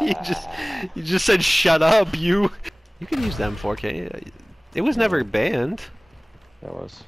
you just you just said shut up, you. You can use the M4K. It was never banned. That was.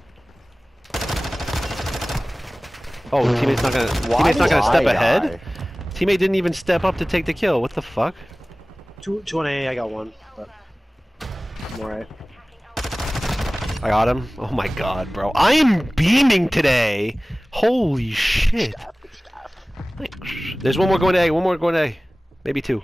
Oh, teammate's not gonna. Why teammate's not gonna step I ahead. die? Teammate didn't even step up to take the kill. What the fuck? Two, two on A, I got one. But I'm alright. I got him. Oh my god, bro. I am beaming today. Holy shit. There's one more going to A. One more going to A. Maybe two.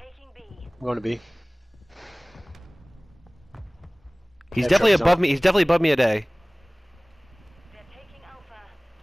I'm going to B. He's Yeah, definitely above on. me. He's definitely above me a day.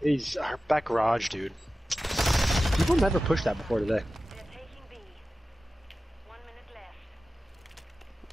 He's our back garage, dude. People never pushed that before today.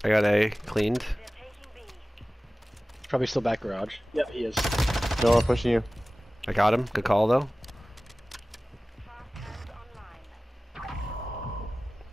I got A cleaned. Probably still back garage. Yep, he is. No, I'm pushing you. I got him. Good call though.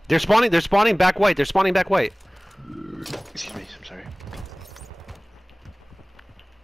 They're spawning. They're spawning back white. They're spawning back white. Excuse me, I'm sorry.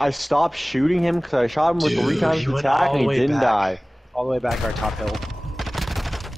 I stopped shooting him because I shot him with Dude, three times he the attack and he didn't back. die. All the way back our top hill.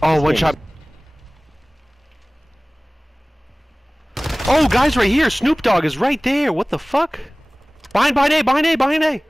Oh, one game shot. Oh, guys, right here. Snoop Dogg is right there. What the fuck? Behind, behind A, behind A, behind A.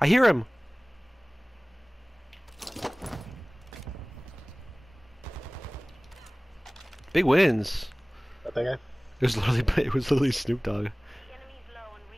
I hear him. Big wins. That guy? It was literally, it was literally Snoop Dogg.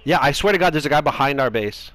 Yeah, I swear to God, there's a guy behind our base.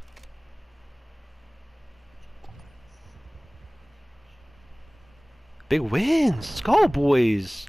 Big wins. Let's go, boys.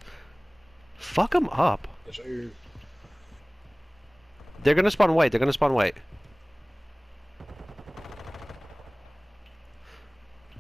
Fuck them up. That's what you're- They're gonna spawn white. They're gonna spawn white.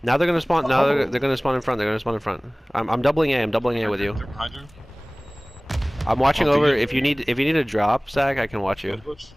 Now they're gonna spawn. Now they're, oh. they're gonna spawn in front. They're gonna spawn in front. I'm I'm doubling A. I'm doubling A with you. They're behind you. I'm watching oh, over. If you need if you need a drop, Zach, I can watch you. Just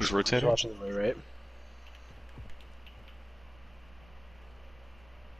Just rotating. watching the way right.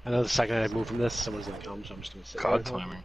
I know the second I move from this, someone's gonna come, so I'm just gonna sit God there. timing.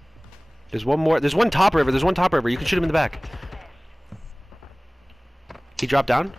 There's one more. There's one top river. There's one top river. You can shoot him in the back. He dropped down.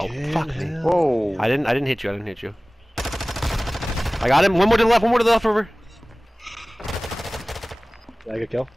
Oh Get fuck me! Whoa. I didn't. I didn't hit you. I didn't hit you. I got him. One more to the left. One more to the left Over. Did I get a kill?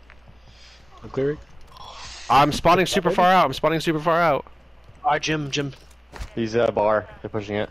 I'm clearing. I'm spawning super far out. I'm spawning super far out. Alright, Jim, Jim. He's a bar. They're pushing it.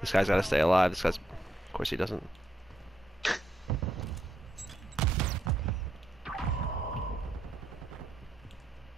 This guy's gotta stay alive. This guy's. Of course he doesn't.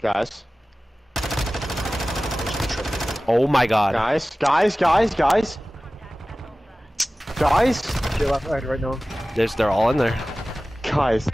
Guys. Oh my god. Guys. Guys. Guys. Guys. Guys. To your left, right, right now. There's. They're all in there. Guys.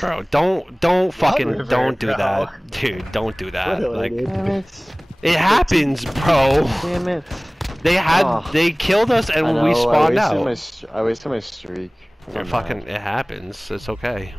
Bro, don't don't fucking river, don't do bro? that, dude. Don't do that. Really, like it. it happens, bro. Damn it. They had Oh. they killed us and I know, we I spawned wasted out. My, s- I wasted my streak. Yeah, I'm fucking, it happens. It's okay.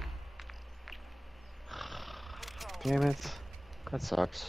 Damn it. That sucks.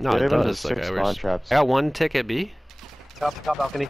No, They it does. Like, six I, spawn was- traps. I got one ticket B. Top, top balcony.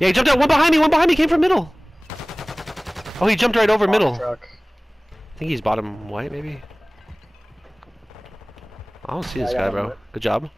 Yeah, he jumped out. One behind me. One behind me came from middle. Oh, he jumped right over middle. Truck. I think he's bottom white, maybe. I don't see Yeah, this guy, bro. lit. Good job.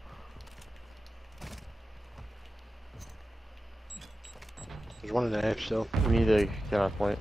There's one in the edge still. We need to get on point.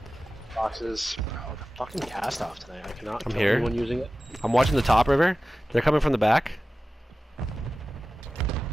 Boxes. Bro, the fucking cast off tonight. I cannot I'm kill here. anyone using it. I'm watching the top river. They're coming from the back.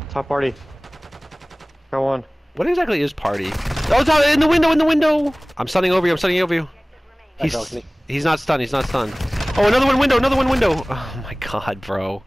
Top party. Go on. What exactly is party? Oh, it's out in the window. In the window. I'm stunning over you. I'm stunning over you. He's he's not stunned. He's not stunned. Oh, another one window. Another one window. Oh my god, bro.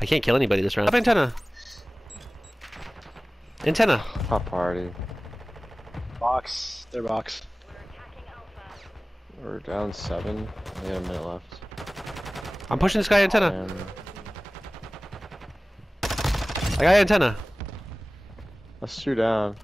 I can't kill anybody this round. Up antenna. Antenna. Top party. Box. Their box. We're down seven. We have a minute left. I'm pushing this guy antenna. And I got antenna. let's shoot down.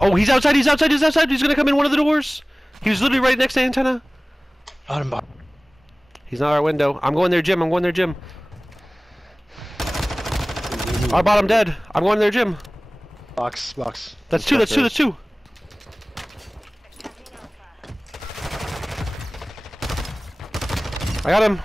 Oh, he's outside. He's outside. He's outside. He's gonna come in one of the doors. He was literally right next to antenna. Bottom box. He's not our window. I'm going there, Jim. I'm going there, Jim. Our bottom dead. I'm going there, Jim. Box. Box. That's two. That's two. That's two. I got him.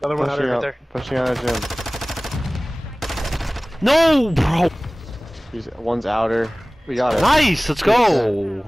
Another one out Pushing right out, there. pushing out of gym. No, bro. He's one's outer. We got it. Nice. Let's go.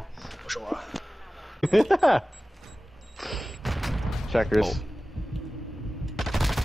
Checkers. Oh.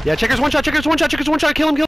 Yeah, checkers one shot. Checkers one shot. Checkers one shot. Kill him. Kill.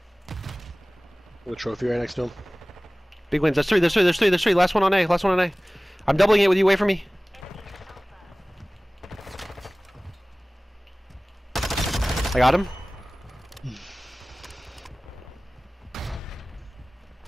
The trophy right next to him. Big wins. There's three. There's three. There's three. There's three. Last one on A. Last one on A. I'm doubling it with you. Wait for me. I got him.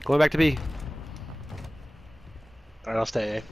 Going back to B. Alright, I'll stay A.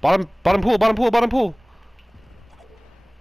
Bottom, bottom pool, bottom pool, bottom pool.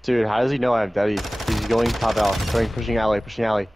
Dude, how does he know I have Debbie? He's going top out. Going, pushing alley, pushing alley.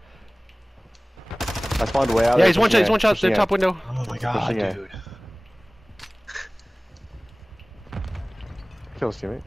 I spawned way out Yeah, there, he's one shot. He's one shot. pushing Their top window. Oh my god, Pushing A. dude. Kill his teammate.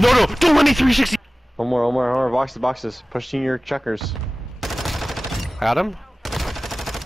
No, no, don't let me 360. One more, one more, one more. Boxes, boxes. Pushing your checkers. I got him.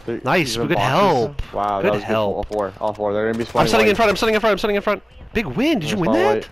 There- Nice, he's in good boxes. help. Wow, Good that was good. help. All four, all four. They're gonna be spawning I'm setting in front. I'm setting in front. I'm setting in front. Big win. Did you They're win that? white.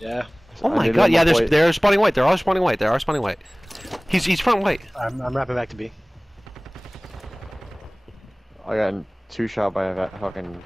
Yeah, Oh my god. Yeah, they're white. they're spawning white. They're all spawning white. They are spawning white. He's he's front white. I'm, I'm wrapping back to B. I got two shot by a fucking.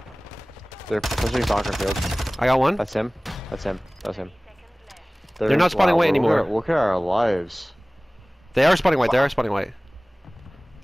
They're pushing soccer field. I got one. That's him. That's him. That's him. They're not spawning white anymore. Look at our lives. They are spawning white. They are spawning white.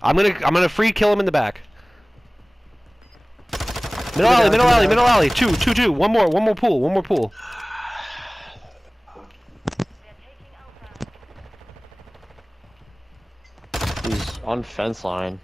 I'm gonna I'm gonna free kill him in the back. Middle alley, middle alley, middle alley. Two, two, two. One more, one more pool, one more pool. He's on fence line.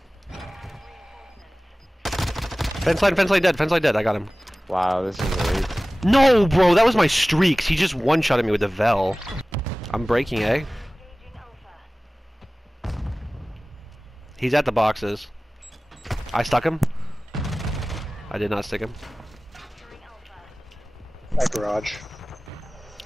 Fence line, fence line dead, fence line dead. I got him. Wow, this is great. No, bro, that was my streaks. He just one shot at me with a Vel. I'm breaking, eh? He's at the boxes. I stuck him. I did not stick him. Back garage.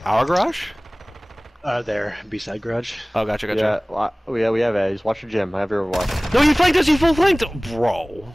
Our garage? Uh, there. B-side garage. Oh, gotcha, gotcha. Yeah, wa- we yeah, we have A's. Watch your gym. I have your watch. No, he flanked us. He full flanked, bro.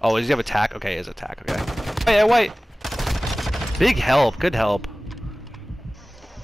Oh, does he have attack? Okay, his attack. Okay. Hey, wait. Big help. Good help.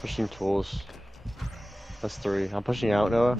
Pushing tools. That's three. I'm pushing out, Noah.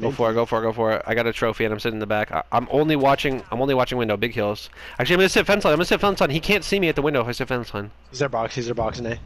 Go for it. Go for it. Go for it. I got a trophy and I'm sitting in the back. I, I'm only watching. I'm only watching window. Big hills. Actually, I'm gonna sit fence line. I'm gonna sit fence line. He can't see me at the window if I sit fence line. He's their box. He's their box in A.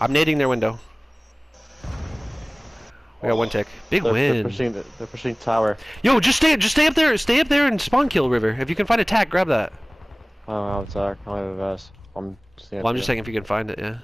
I'm nading their window. We got one tick. Big They're, they're win. pushing. They're pushing tower. Yo, just stay. Just stay up there. Stay up there and spawn kill River. If you can find a attack, grab that. I don't have attack. I don't have a vest. I'm. Just Well, I'm just saying if you can find it. Yeah.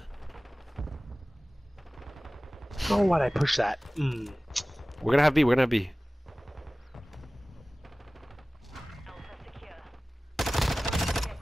Oh, why'd I push that? Mm. We're gonna have B. We're gonna have B.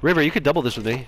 River, you could double this with me.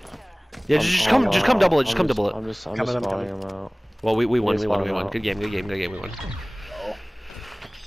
Yeah, just, just come, just come double it. Just come double it. I'm just. I'm Coming, just I'm spawning coming. him out. Well, we, we won, He's we won, we won. Good game, good game, good game, we won.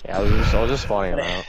Yeah, I was just, I was just spawning him out.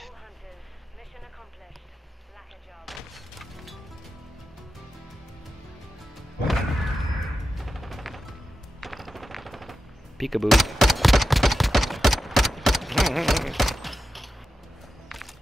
Peekaboo.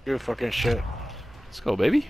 Good fucking shit. Let's go, baby.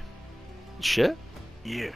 Shit. Yeah.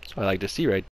That's what I like to see right